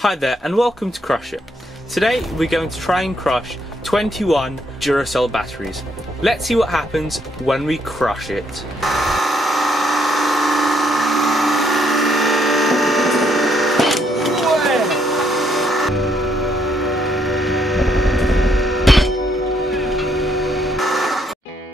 Hi there and welcome to Crushit. Today we're going to try and crush 21 Duracell batteries. Let's see what happens when we crush it.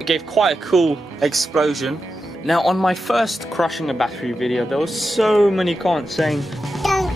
It gave quite a cool explosion. Now on my first crushing a battery video there was so many comments saying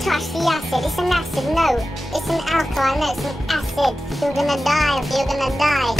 The acid, it's an acid, no. It's an alkaline, no, it's an acid. You're gonna die, you're gonna die.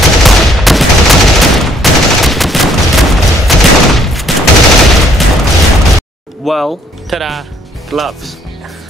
Well, ta-da, gloves.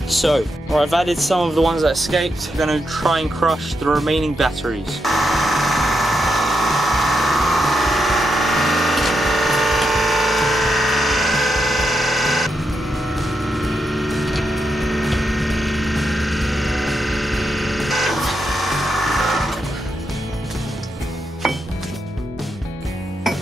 So, I've added some of the ones that escaped. I'm gonna try and crush the remaining batteries.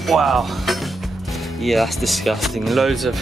Wow. Yeah, that's disgusting. Loads of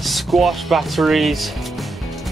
squash batteries,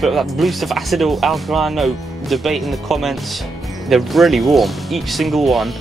but that blue stuff, acid or alkaline, no debate in the comments. They're really warm. Each single one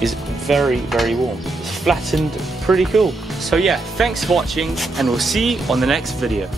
is very, very warm. It's flattened, pretty cool. So yeah, thanks for watching and we'll see you on the next video.